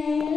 Amen.